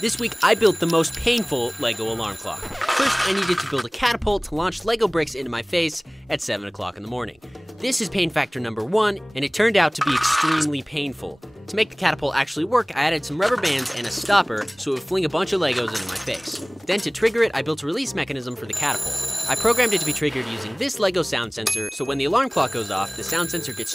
This week, I built the most painful LEGO alarm clock. First, I needed to build a catapult to launch LEGO bricks into my face at 7 o'clock in the morning. This is pain factor number one, and it turned out to be extremely painful. To make the catapult actually work, I added some rubber bands and a stopper so it would fling a bunch of Legos into my face. Then to trigger it, I built a release mechanism for the catapult. I programmed it to be triggered using this LEGO sound sensor, so when the alarm clock goes off, the sound sensor gets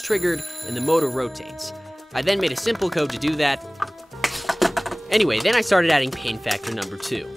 triggered and the motor rotates. I then made a simple code to do that. Anyway, then I started adding pain factor number two.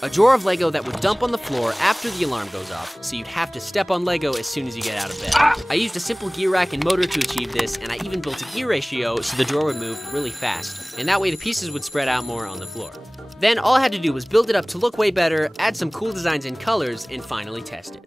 A drawer of Lego that would dump on the floor after the alarm goes off, so you'd have to step on Lego as soon as you get out of bed. I used a simple gear rack and motor to achieve this, and I even built a gear ratio so the drawer would move really fast, and that way the pieces would spread out more on the floor. Then all I had to do was build it up to look way better, add some cool designs and colors, and finally test it.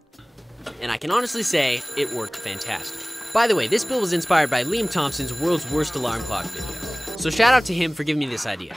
And I can honestly say, it worked fantastic. By the way, this build was inspired by Liam Thompson's World's Worst Alarm Clock video. So shout out to him for giving me this idea.